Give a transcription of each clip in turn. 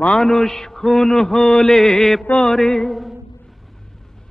মানুষ খুন হলে পরে,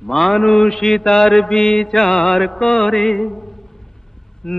মানুষই তার বিচার করে।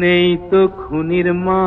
নেই তো খুনির মা,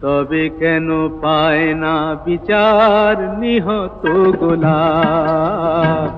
তবে কেন পায় না বিচার নিহত গোলাপ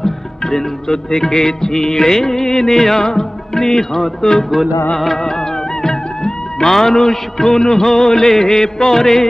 বৃন্ত থেকে ছিঁড়ে নেয়া নিহত গোলা। মানুষ খুন হলে পরে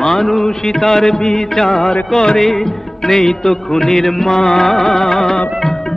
মানুষই তার বিচার করে, নেই তো খুনির মাপ।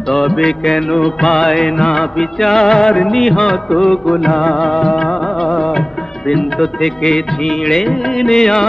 তবে কেন পায় না বিচার নিহত গোলাপ? বৃন্দ থেকে ছিঁড়ে নেয়া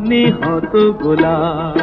নিহত গোলাপ।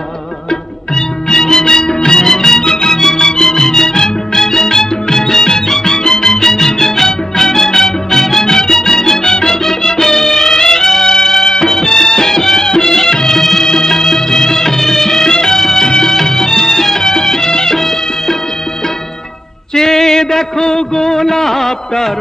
দেখো গোলাপটার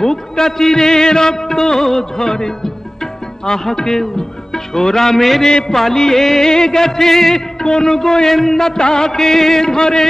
বুকটা চিরে রক্ত ঝরে। আহা, কেউ ছোরা মেরে পালিয়ে গেছে, কোন গোয়েন্দা তাকে ধরে।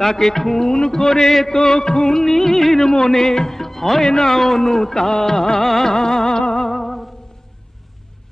তাকে খুন করে তো খুনির মনে হয় না অনুতা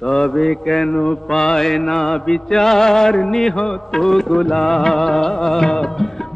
তবে কেন পায় না বিচার নিহত গোলাপ?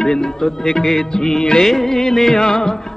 বৃন্ত থেকে ছিঁড়ে নেয়া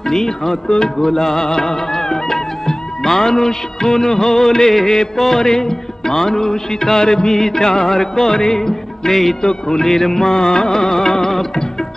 নিহত গোলাপ। মানুষ খুন হলে পরে মানুষই তার বিচার করে, নেই তো খুনের মাপ।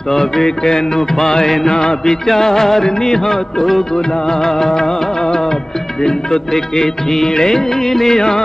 তবে কেন পায় না বিচার নিহত গোলাপ? বৃন্ত থেকে ছিঁড়ে নেয়া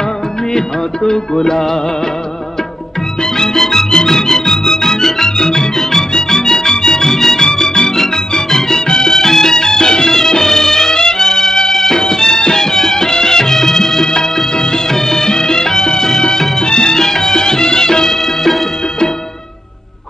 নিহত গোলাপ।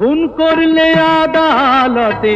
খুন করলে আদালতে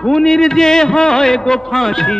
খুনির যে হয় গো ফাঁসি,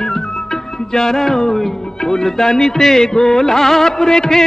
যারা ওই ফুলদানিতে গোলাপ রেখে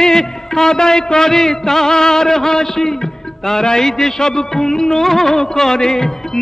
আদায় করে তার হাসি, তারাই যে সব পুণ্য করে,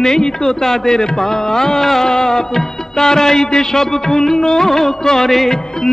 নেই তো তাদের পাপ। তারাই যে সব পুণ্য করে,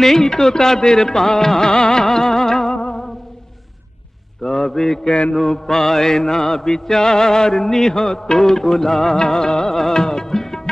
নেই তো তাদের পাপ। তবে কেন পায় না বিচার নিহত গোলাপ?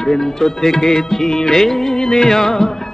বৃন্ত থেকে ছিঁড়ে নেয়া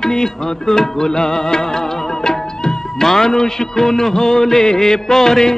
নিহত গোলাপ। মানুষ খুন হলে পরে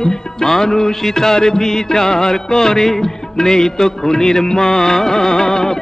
মানুষই তার বিচার করে, নেই তো খুনির মাপ।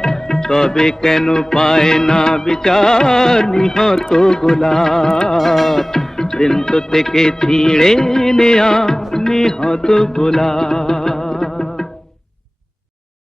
তবে কেন পায় না বিচার নিহত গোলাপ? বৃন্ত থেকে ছিঁড়ে নেয়া নিহত গোলাপ।